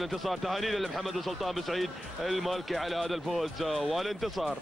والانتصار تهانينا لمحمد السلطان بن سعيد المالكي على هذا الفوز. والانتصار.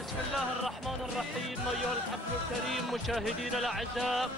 بسم الله الرحمن الرحيم أيها الحفل الكريم مشاهدينا الأعزاء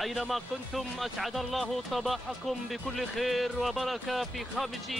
أينما كنتم أسعد الله صباحكم بكل خير وبركة في خامس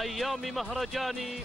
أيام مهرجان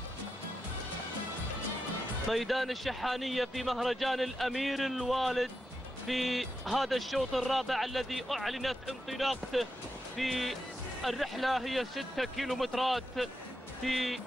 ميدان الشحانية في مهرجان الأمير الوالد في هذا الشوط الرابع الذي أعلنت انطلاقته في الرحلة هي ستة كيلومترات في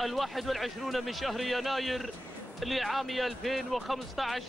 الواحد والعشرون من شهر يناير لعام 2015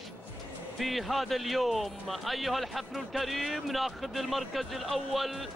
في هذا اليوم. أيها الحفل الكريم ناخذ المركز الأول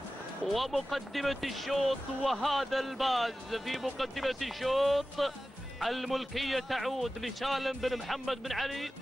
ومقدمة الشوط وهذا الباز في مقدمة الشوط. الملكية تعود لسالم بن محمد بن علي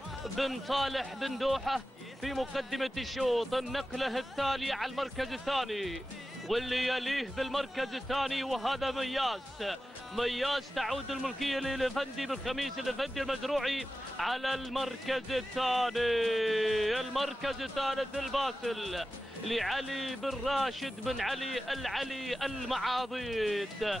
بن صالح بن دوحة في مقدمة الشوط. النقلة التالية على المركز الثاني. واللي يليه بالمركز الثاني وهذا مياس. مياس تعود الملكية للفندي بالخميس الفندي المزروعي على المركز الثاني. المركز الثالث الباسل لعلي بن راشد بن علي العلي المعاضيد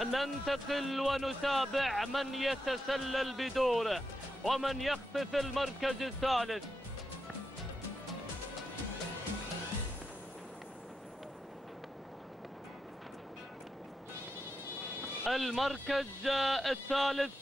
ننتقل ونتابع من يتسلل بدوره ومن يخطف المركز الثالث. المركز الثالث.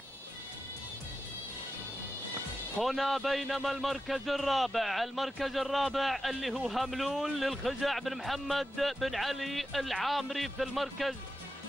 هنا بينما المركز الرابع. المركز الرابع اللي هو هملول للخزع بن محمد بن علي العامري في المركز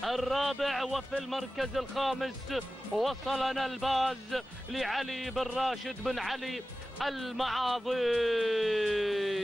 الرابع. وفي المركز الخامس وصلنا الباز لعلي بن راشد بن علي. المعاضيد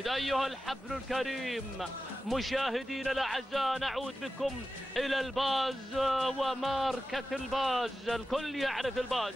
أيها الحفل الكريم مشاهدينا الأعزاء نعود بكم إلى الباز وماركة الباز. الكل يعرف الباز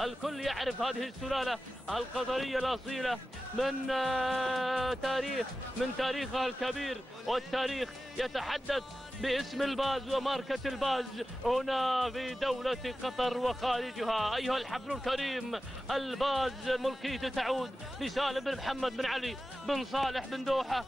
الكل يعرف هذه السلالة القطرية الأصيلة من آه، تاريخ من تاريخها الكبير والتاريخ يتحدث باسم الباز وماركة الباز هنا في دولة قطر وخارجها. أيها الحفل الكريم الباز ملكيته تعود لسالم بن محمد بن علي بن صالح بن دوحة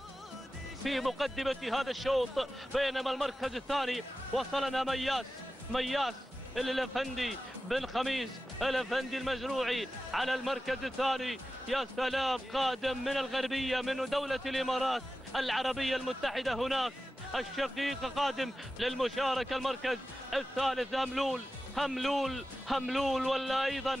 في مقدمة هذا الشوط بينما المركز الثاني وصلنا مياس مياس الإلفندي بن خميس الافندي المزروعي على المركز الثاني. يا سلام قادم من الغربية من دولة الإمارات العربية المتحدة هناك. الشقيق قادم للمشاركة المركز الثالث هملول هملول هملول ولا أيضا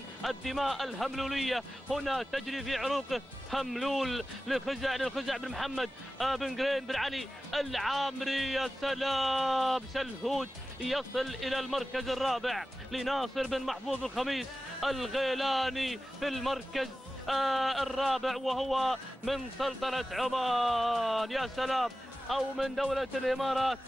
الدماء الهملولية. هنا تجري في عروقه هملول لخزع للخزع بن محمد آه، بن قرين بن علي العامري. يا سلام! سلهود يصل إلى المركز الرابع لناصر بن محفوظ الخميس الغيلاني في المركز آه الرابع وهو من سلطنة عمان. يا سلام! أو من دولة الإمارات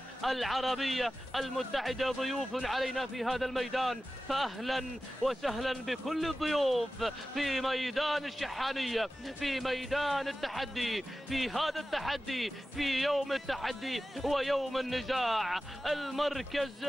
العربية المتحدة ضيوف علينا في هذا الميدان. فأهلا وسهلا بكل الضيوف في ميدان الشحانية في ميدان التحدي في هذا التحدي في يوم التحدي ويوم النزاع. المركز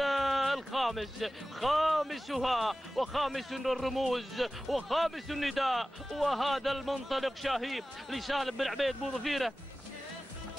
الخامس خامسها وخامس الرموز وخامس النداء. وهذا المنطلق شاهي لسالم بن عبيد بو ظفيرة.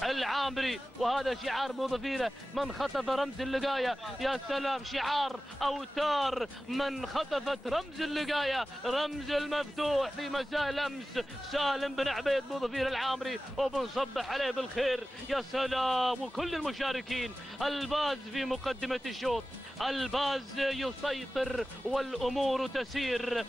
العامري وهذا شعار بو ظفيرة من خطف رمز اللقاية. يا سلام شعار أوتار من خطفت رمز اللقاية. رمز المفتوح في مساء الأمس. سالم بن عبيد بو ظفيره العامري وبنصبح عليه بالخير. يا سلام وكل المشاركين. الباز في مقدمة الشوط. الباز يسيطر والأمور تسير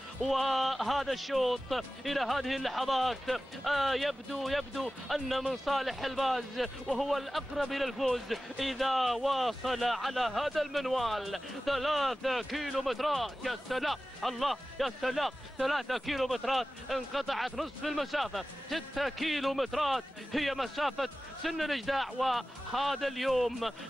وهذا الشوط إلى هذه اللحظات آه يبدو يبدو أن من صالح الباز وهو الأقرب إلى الفوز إذا واصل على هذا المنوال ثلاثة كيلومترات يا سلام الله يا سلام ثلاثة كيلومترات انقطعت نصف المسافة ستة كيلومترات هي مسافة سن الإجداع وهذا اليوم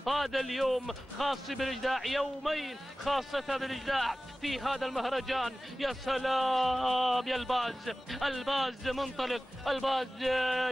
هذا اليوم خاص بالإجداع يومين خاصة بالإجداع في هذا المهرجان. يا سلام يا الباز. الباز منطلق الباز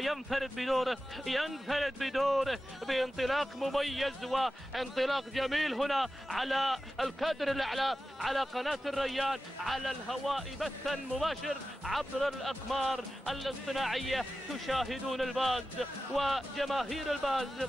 ينفرد بدوره ينفرد بدوره بانطلاق مميز وانطلاق جميل هنا على الكادر الأعلى على قناة الريان على الهواء بثا مباشر عبر الأقمار الاصطناعية تشاهدون الباز وجماهير الباز.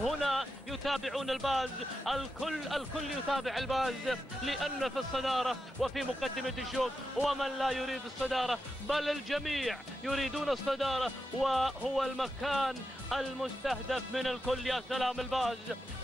هنا يتابعون الباز. الكل الكل يتابع الباز لأن في الصدارة وفي مقدمة الشوط ومن لا يريد الصدارة بل الجميع يريدون الصدارة وهو المكان المستهدف من الكل يا سلام الباز.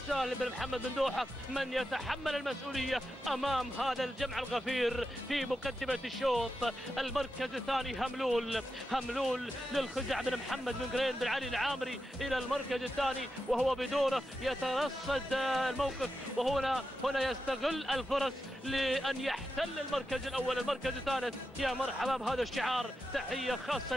سالم بن محمد بن دوحة من يتحمل المسؤولية أمام هذا الجمع الغفير في مقدمة الشوط. المركز الثاني هملول هملول للخزع بن محمد بن قرين بن علي العامري إلى المركز الثاني وهو بدوره يترصد الموقف وهنا هنا يستغل الفرص لأن يحتل المركز الأول المركز الثالث. يا مرحبا بهذا الشعار. تحية خاصة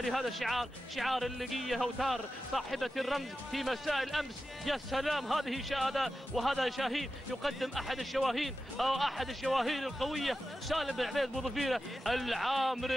لهذا الشعار. شعار اللقية أوتار صاحبة الرمز في مساء الأمس. يا سلام هذه شهادة وهذا شاهين. يقدم أحد الشواهين أو أحد الشواهين القوية سالم بن عبيد بوظفيرة العامري.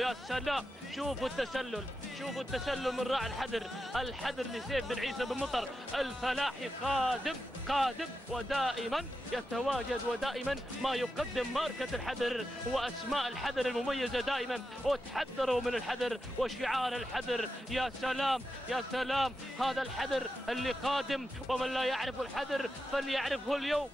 يا سلام. شوفوا التسلل. شوفوا التسلل من راعي الحذر الحذر لسيف بن عيسى بن مطر. الفلاحي قادم قادم ودائما يتواجد ودائما ما يقدم ماركة الحذر وأسماء الحذر المميزة دائما. وتحذروا من الحذر وشعار الحذر. يا سلام يا سلام. هذا الحذر اللي قادم ومن لا يعرف الحذر فليعرفه اليوم.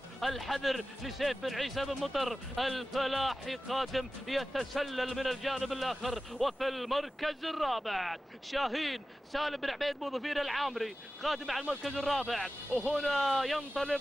الحذر لسيف بن عيسى بن مطر. الفلاحي قادم يتسلل من الجانب الآخر. وفي المركز الرابع شاهين سالم بن عبيد بوظفير العامري قادم على المركز الرابع. وهنا ينطلق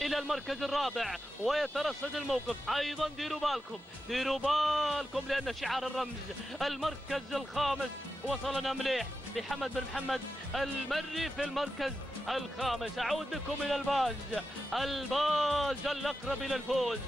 إلى المركز الرابع ويترصد الموقف. أيضا ديروا بالكم ديروا بالكم لأن شعار الرمز المركز الخامس. وصلنا مليح لحمد بن محمد المري في المركز الخامس. أعود بكم إلى الباز. الباز الأقرب إلى الفوز.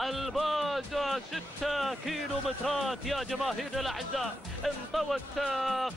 الباز ستة كيلو مترات يا جماهيرنا الأعزاء. انطوت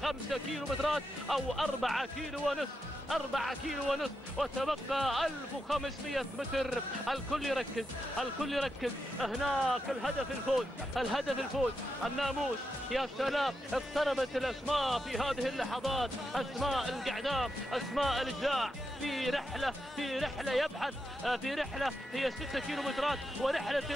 خمسة كيلو مترات أو أربعة كيلو ونصف. أربعة كيلو ونصف وتبقى 1500 متر. الكل يركز الكل يركز. هناك الهدف الفوز الهدف الفوز. الناموس يا سلام اقتربت الأسماء في هذه اللحظات. أسماء القعدام أسماء الإجداع في رحلة في رحلة يبحث في رحلة هي 6 كيلو مترات ورحلة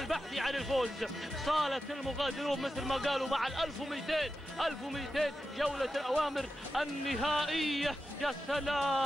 البحث عن الفوز. صالت المغادرون مثل ما قالوا مع ال 1200 1200 جولة الأوامر النهائية. يا سلام.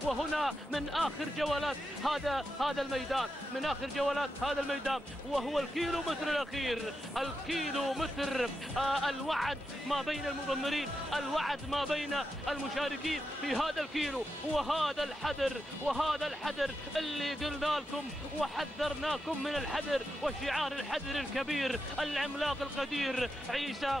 وهنا من آخر جولات هذا هذا الميدان. من آخر جولات هذا الميدان. وهو الكيلو متر الأخير. الكيلو متر. آه الوعد ما بين المضمرين. الوعد ما بين المشاركين في هذا الكيلو. وهذا الحذر. وهذا الحذر اللي قلنا لكم وحذرناكم من الحذر. وشعار الحذر الكبير. العملاق القدير عيسى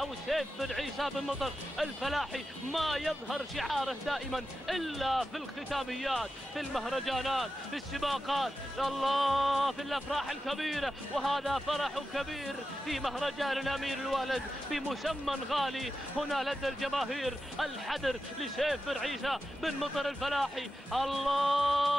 أو سيف بن عيسى بن مطر الفلاحي ما يظهر شعاره دائما إلا في الختاميات في المهرجانات في السباقات. الله في الأفراح الكبيرة. وهذا فرح كبير في مهرجان الأمير الوالد بمسمى غالي. هنا لدى الجماهير الحذر لسيف بن عيسى بن مطر الفلاحي. الله!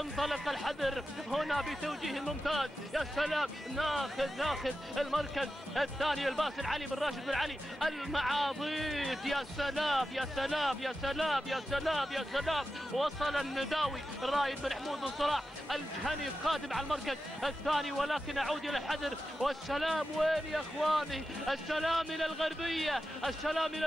انطلق الحذر هنا بتوجيه ممتاز. يا سلام. ناخذ ناخذ المركز الثاني الباسل علي بن راشد بن علي. المعاضيد يا سلام يا سلام يا سلام يا سلام يا سلام. وصل النداوي رايد بن حمود بن صلاح الجهني قادم على المركز الثاني. ولكن أعود إلى الحذر. والسلام وين يا إخواني؟ السلام إلى الغربية. السلام إلى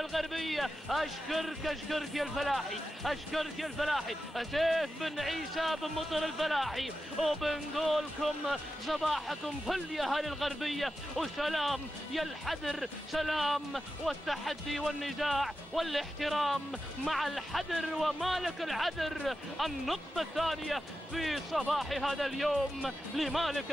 الغربية. أشكرك أشكرك يا الفلاحي. أشكرك يا الفلاحي. سيف بن عيسى بن مطر الفلاحي وبنقولكم صباحكم فل يا أهل الغربية. وسلام يا الحذر سلام والتحدي والنزاع والاحترام مع الحذر ومالك الحذر النقطة الثانية في صباح هذا اليوم لمالك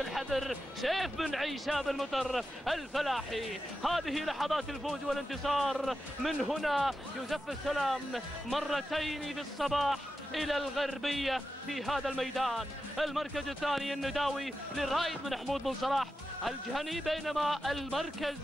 الحذر سيف بن عيسى بن مطر الفلاحي. هذه لحظات الفوز والانتصار. من هنا يزف السلام مرتين في الصباح إلى الغربية في هذا الميدان. المركز الثاني النداوي للرائد بن حمود بن صلاح الجهني بينما المركز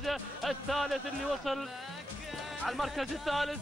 الثالث اللي وصل المركز الثالث.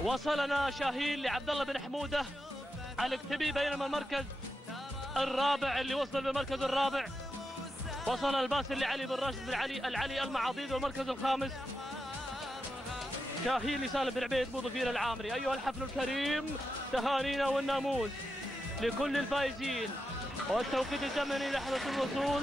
وصلنا شاهين لعبد الله بن حموده الاكتبي بينما المركز الرابع اللي وصل للمركز الرابع. وصل الباسل لعلي بن راشد بن علي العلي المعاضيد والمركز الخامس. شاهين لسالم بن عبيد بوظفير العامري. أيها الحفل الكريم تهانينا والناموس لكل الفائزين. والتوقيت الزمني لحظة الوصول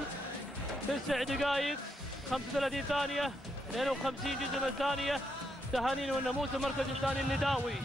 تسع دقائق 35 ثانية 52 جزء من الثانية. تهانينا والناموس المركز الثاني النداوي.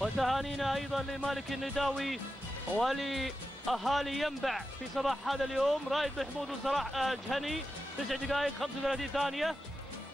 وتهانينا أيضا لمالك النداوي ولأهالي ينبع في صباح هذا اليوم رائد بن حمود وصلاح جهني. تسع دقائق 35 ثانية.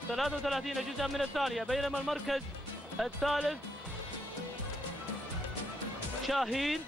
33 جزءا من الثانية بينما المركز الثالث شاهين.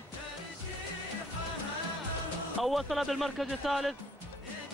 أو وصل بالمركز الثالث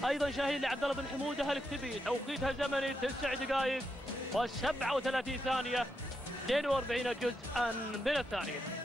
أيضا شاهين لعبد الله بن حموده الكتبي توقيتها الزمني تسع دقائق و37 ثانية 42 جزءا من الثانية.